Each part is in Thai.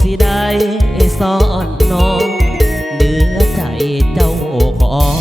สิได้ซ่อนน้องเนื้อใจเจ้าของ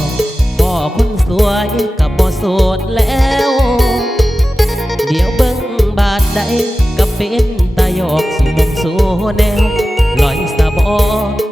พ่อคนสวยกับบ่โสดแล้ว เดี๋ยวเบิ่งบาดใดก็เป็นตายอกสู่มงสูแนวลอยสะบอ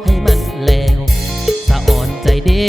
ให้มันแล้วสะอ่อนใจเด้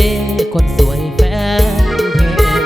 คนสวยแฟนเพลง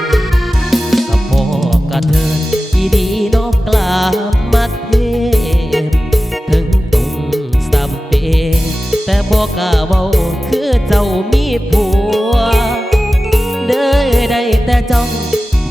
กับพ่อกระเทินอีดีนอกกลาม บอกะเว้าเบาคือเจ้ามีผัว เด้อได้แต่จ้อง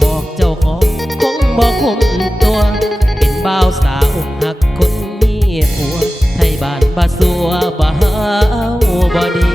บอกเจ้าของคงบอกคุมตัว เป็นบ่าวสาวหักคนมีผัว ไทยบ้านบาสัวบ่าวบ่ดี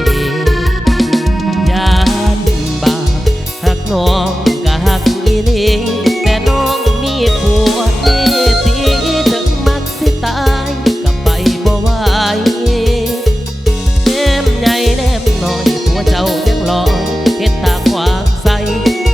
เจ้ายังลอยเฮ็ดตาขวางใส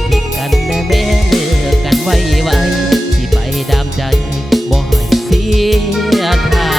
ผิดกันแม่แม่เลือกกันไว้ไว้ที่ไปดามใจบ่ให้เสียท่า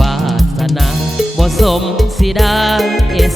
วาสนาบ่สมสิได้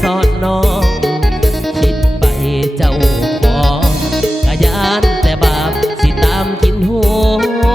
สอดน้องคิดไปเจ้าของกะยานแต่บาปสิตามกินหัว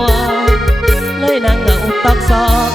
เลยนางเหงาตอกซอก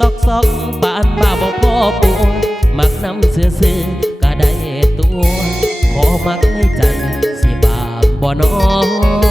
ตอกซอกปานบ้าบอกพ่อปัวมักน้ำเสือ ซื้อๆก็ได้ตัว ขอมักในใจสิบาปบ่นอง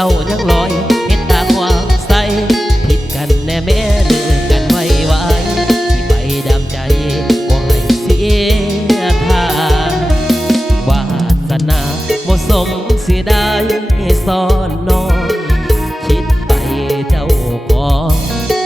จ้ายังลอยเฮ็ดตาความใสผิดกันแน่แม่เลือกกันไว้ไว้ที่ไปดำใจบ่ให้เสียท่าวาสนาบ่สมสิได้ซ่อนน้องคิดไปเจ้าของ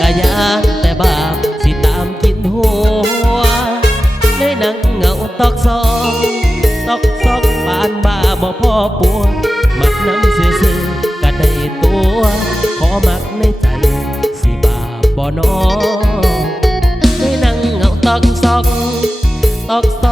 กะยานแต่บาปสิตามกินหัวได้นั่งเงาตอกซองตอกซอกบานบ้าบ่พ่อปัวมักน้ำซื่อๆก็ได้ตัว ขอมักในใจ สิบาปบ่นอได้นั่งเหงาตอกซอกตอกซอก